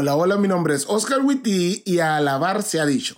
Hola, hola, mi nombre es Oscar Witty y a alabar se ha dicho.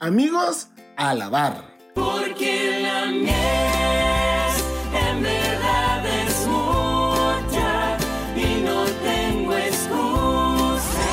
Amigos, a alabar. Porque la mies en verdad es mucha y no tengo excusa.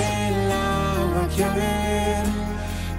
el agua que a ver,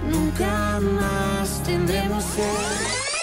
nunca más tendremos sed.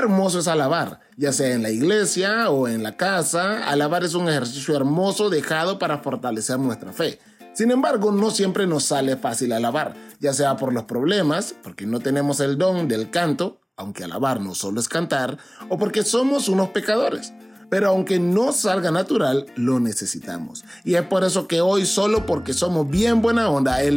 Hermoso es alabar, ya sea en la iglesia o en la casa. Alabar es un ejercicio hermoso dejado para fortalecer nuestra fe. Sin embargo, no siempre nos sale fácil alabar, ya sea por los problemas, porque no tenemos el don del canto, aunque alabar no solo es cantar, o porque somos unos pecadores. Pero aunque no salga natural, lo necesitamos. Y es por eso que hoy, solo porque somos bien buena onda, el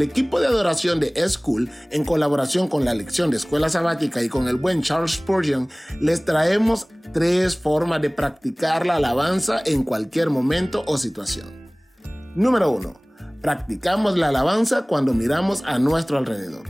equipo de adoración de E-School, en colaboración con la lección de escuela sabática y con el buen Charles Spurgeon, les traemos tres formas de practicar la alabanza en cualquier momento o situación. Número 1. Practicamos la alabanza cuando miramos a nuestro alrededor.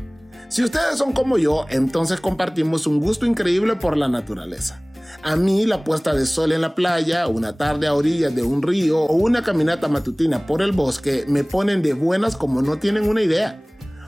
Si ustedes son como yo, entonces compartimos un gusto increíble por la naturaleza. A mí la puesta de sol en la playa, una tarde a orillas de un río o una caminata matutina por el bosque me ponen de buenas como no tienen una idea.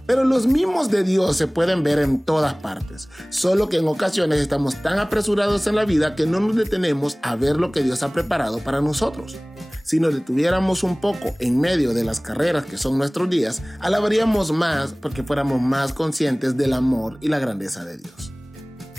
Pero los mimos de Dios se pueden ver en todas partes, solo que en ocasiones estamos tan apresurados en la vida que no nos detenemos a ver lo que Dios ha preparado para nosotros. Si nos detuviéramos un poco en medio de las carreras que son nuestros días, alabaríamos más porque fuéramos más conscientes del amor y la grandeza de Dios.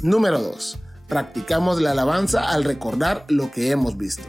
Número 2. Practicamos la alabanza al recordar lo que hemos visto.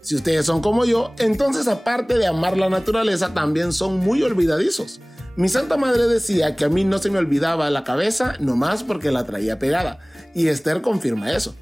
Si ustedes son como yo, entonces aparte de amar la naturaleza, también son muy olvidadizos. Mi santa madre decía que a mí no se me olvidaba la cabeza nomás porque la traía pegada, y Esther confirma eso.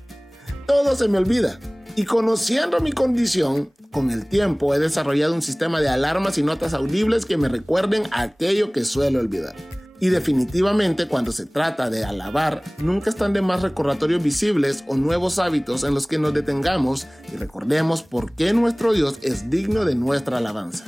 Todo se me olvida, y conociendo mi condición, con el tiempo he desarrollado un sistema de alarmas y notas audibles que me recuerden aquello que suelo olvidar. Y definitivamente cuando se trata de alabar, nunca están de más recordatorios visibles o nuevos hábitos en los que nos detengamos y recordemos por qué nuestro Dios es digno de nuestra alabanza.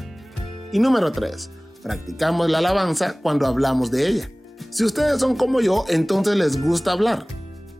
Y número 3. Practicamos la alabanza cuando hablamos de ella. Si ustedes son como yo, entonces les gusta hablar.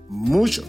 Mucho.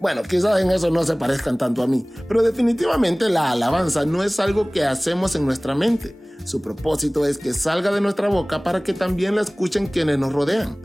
Bueno, quizás en eso no se parezcan tanto a mí, pero definitivamente la alabanza no es algo que hacemos en nuestra mente. Su propósito es que salga de nuestra boca para que también la escuchen quienes nos rodean.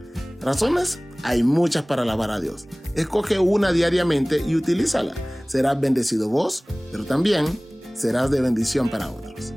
¿Razones? Hay muchas para alabar a Dios. Escoge una diariamente y utilízala. Serás bendecido vos, pero también serás de bendición para otros.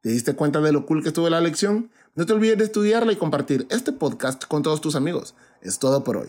¿Te diste cuenta de lo cool que estuvo la lección? No te olvides de estudiarla y compartir este podcast con todos tus amigos. Es todo por hoy,